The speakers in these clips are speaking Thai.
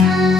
เธ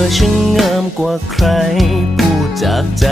อช่างงามกว่าใคร พูดจากใจ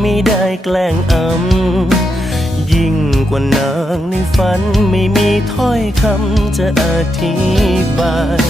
ไม่ได้แกล้งอำ ยิ่งกว่านางในฝันไม่มีถ้อยคำจะอธิบาย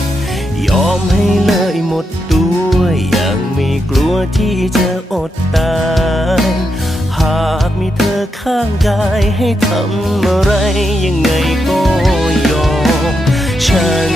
ยอมให้เลยหมดตัวอย่างไม่กลัวที่จะอดตาย หากมีเธอข้างกายให้ทำอะไรยังไงก็ยอม ฉัน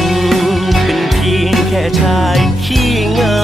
เป็นเพียงแค่ชายขี้เงา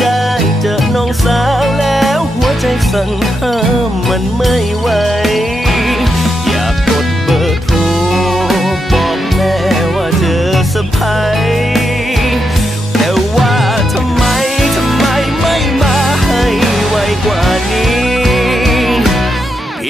ได้เจอน้องสาวแล้วหัวใจสั่นห้ามมันไม่ไหว อยากกดเบอร์โทรบอกแม่ว่าเจอสะพายแต่ว่าทำไมทำไมไม่มาให้ไวกว่า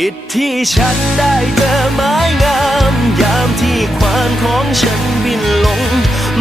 นี้ผิดที่ฉันได้เจอไม้งามยามที่ควานของฉันบินลง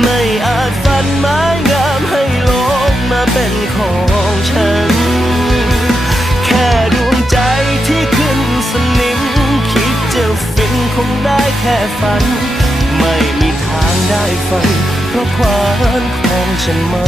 ไม่อาจฟันไม้งามให้ลงมาเป็นของฉัน แค่ดวงใจที่ขึ้นสนิม คิดจะฟินคงได้แค่ฝัน ไม่มีทางได้ฝัน เพราะควานของฉันไม่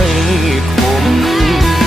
คม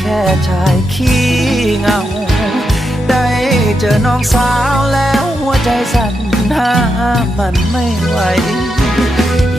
แค่ชายขี้เงา ได้เจอน้องสาวแล้วหัวใจสั่นห้ามันไม่ไหว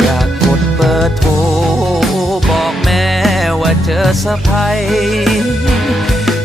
อยากกดเบอร์โทร บอกแม่ว่าเจอสะพาย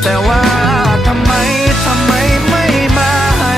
แต่ว่าทำไมทำไมไม่มาให้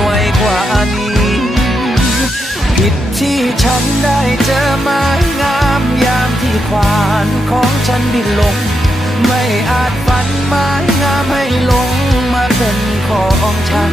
ไวกว่านี้ ผิดที่ฉันได้เจอไม้งามยามที่ควานของฉันบินลง ไม่อาจฝันไม้งามให้ลงมาเป็นของฉัน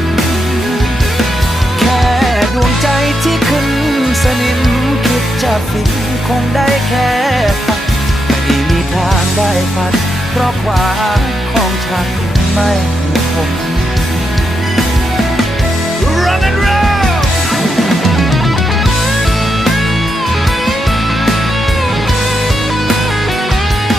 แค่ดวงใจที่ขึ้นสนิมคิดจะฟินคงได้แค่ฝันไม่มีทางได้ฝันเพราะความของฉันไม่คง Rock and roll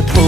ร์โทร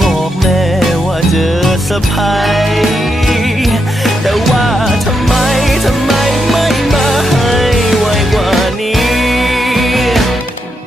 บอกแม่ว่าเจอสะพายแต่ว่าทำไมทำไมไม่มาให้ไวกว่านี้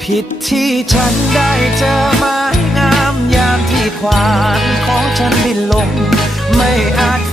ผิดที่ฉันได้เจอไม้งามยามที่ควานของฉันบินลง ไม่อาจ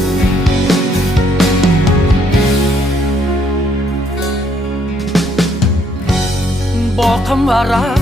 บอกคำว่ารัก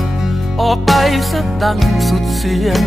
ออกไปสักดังสุดเสียง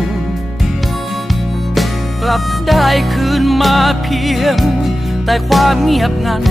กลับได้คืนมาเพียง แต่ความเงียบงัน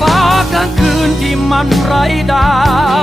ฟ้ากลางคืนที่มันไร้ดา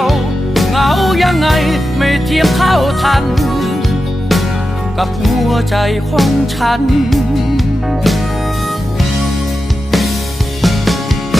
วเหงายังไงไม่เทียมเท่าทัน กับหัวใจของฉัน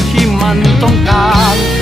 ที่มันต้องการ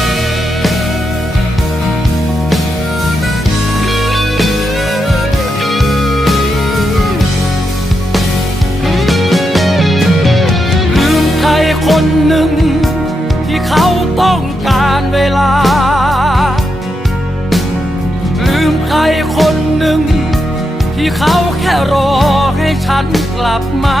ลับมา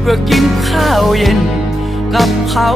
เพื่อกินข้าวเย็นกับเขา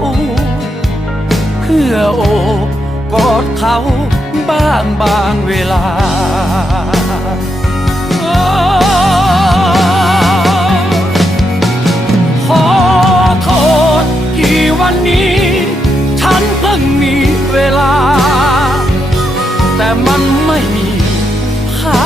เพื่อโอบกอดเขาบ้างบางเวลาขอโทษที่วันนี้ ฉันเพิ่งมีเวลา แต่มันไม่มีค่า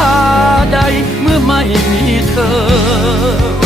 ใดเมื่อไม่มีเธอ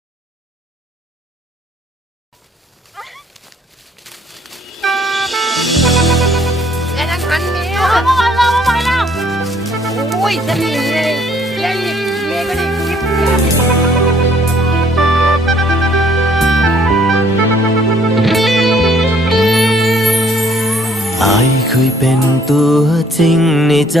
เป็นตัวจริงในใจ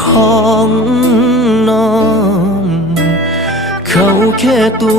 ของน้อง เขาแค่ตั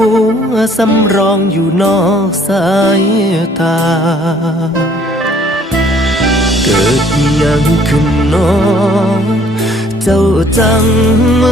วสำรองอยู่นอกสายตา เกิดยังขึ้นน้อง เจ้าจัง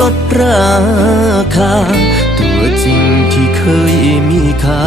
ลดราคา ตัวจริงที่เคยมีค่า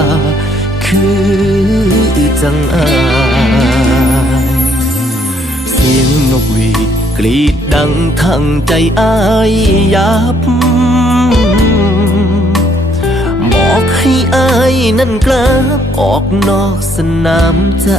คือจังอา นกหวีดกรีดดังทั้งใจอายยับ บอกให้อายนั่นกลับออกนอกสนามใจ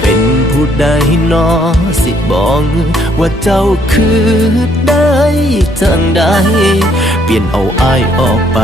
เป็นผู้ใดนอสิบอกว่าเจ้าคือได้จังใดเปลี่ยนเอาอายออกไป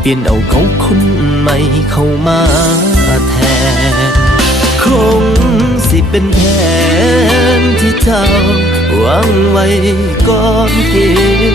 เปลี่ยนเอาเขาคนใหม่เข้ามาแทน เป็นแผนที่เจ้าหวังไว้ก่อนเกม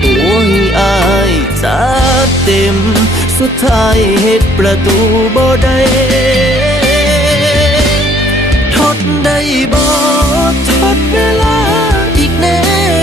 โอ้ยอายจัดเต็ม สุดท้ายเหตุประตูบ่ได้ทดได้บ่ทดเวลาอีกแน่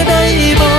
ได้บ่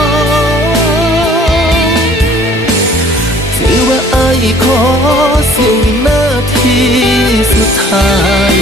ถือว่าไอ้ายขอสียวินาทีสุดท้าย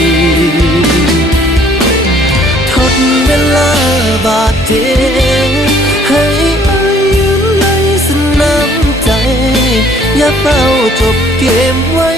เฝ้าจบเกมไว้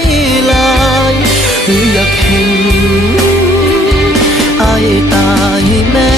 ลายหรืออยากเห็นไอ้ตายแม่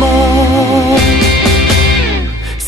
มอง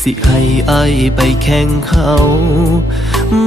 สิให้อายไปแข่งเขา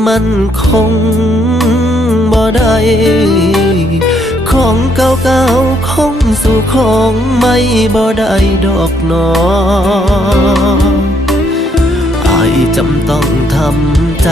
มันคงบ่ได้ของเก่าๆคงสู่ของไม่บ่ได้ดอกนออายจำต้องทำใจ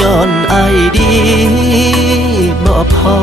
ย้อนไอดีบ่พอ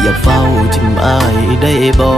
อย่าเฝ้าทิมอได้บ่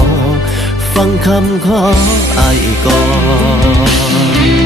ฟังคำขอไอก่อน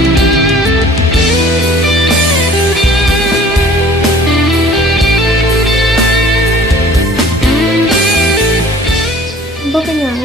บ่เป็นหยัง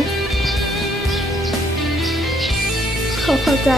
เขาเข้าใจ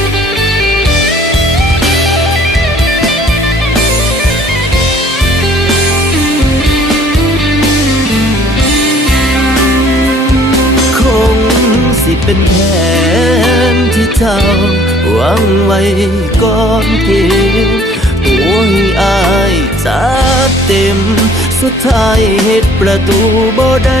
สุดท้ายเหตุประตูบ่ได้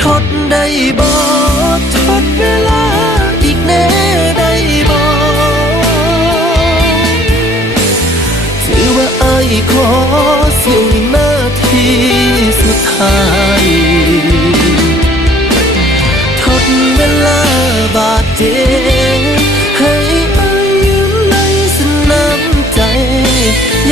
ทดได้บ่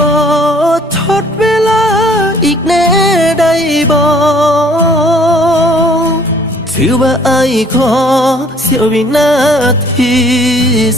บ่ทดเวลาอีกแน่ได้บ่ถือว่าไอ้ขอเสียวินาที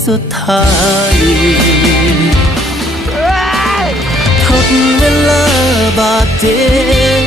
สุดท้ายทดเวลาบาดเจ็บ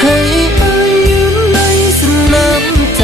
ให้ไอ้ายยืนในสนามใจ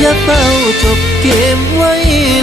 อย่าเฝ้าจบเกมไว้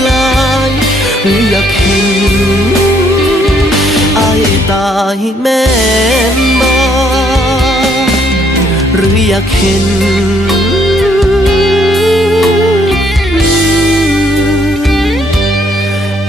ลายหรืออยากเห็นายตายแม่มา หรืออยากเห็น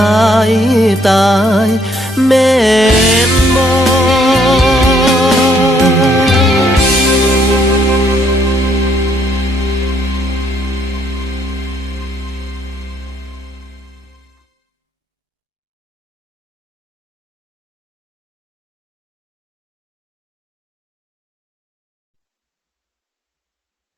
อายตายแม่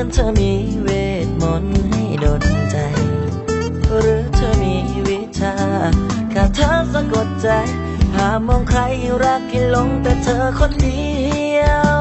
อนเธอมีเวทมนต์ให้ดนใจ หรือเธอมีวิชาคาถาสะกดใจหามองใครรักที่ลงแต่เธอคนเดียว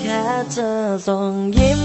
แค่เธอส่งยิ้ม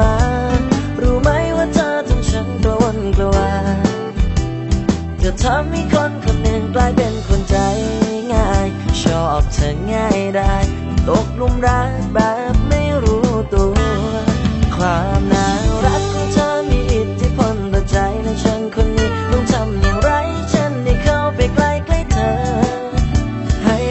มา รู้ไหมว่าเธอทำฉันกระวนกระวายเธอทำให้คนคนหนึ่งกลายเป็นคนใจง่าย ชอบเธอง่ายได้ ตกลุมรักแบบ 花ว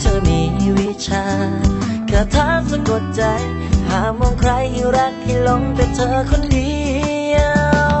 เธอมีวิชาคาถาสะกดใจ หามองใครให้รักให้หลงแต่เธอคนเดียว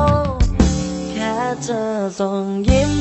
แค่เธอส่งยิ้ม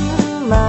มา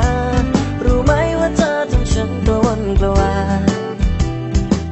รู้ไหมว่าเธอทำฉันกระวนกระวาย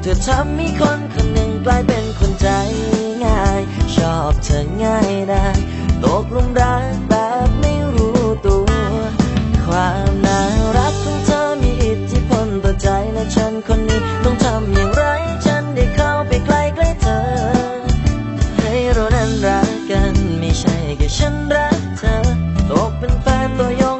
เธอทำให้คนคนหนึ่งกลายเป็นคนใจง่าย ชอบเธอง่ายได้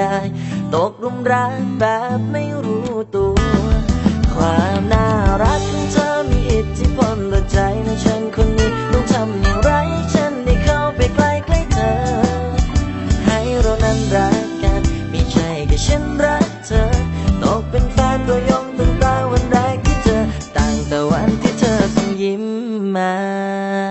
ได้ ตกลุมรักแบบไม่รู้ตัว ความน่ารักของเธอมีอิทธิพลต่อใจในฉันคนนี้